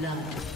blood.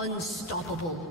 Unstoppable.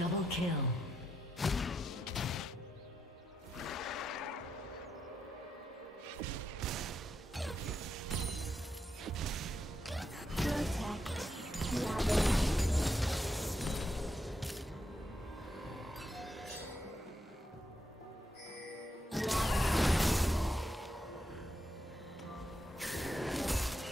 Double kill.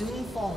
soon fall.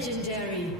Legendary.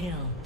Kill.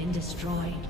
Been destroyed.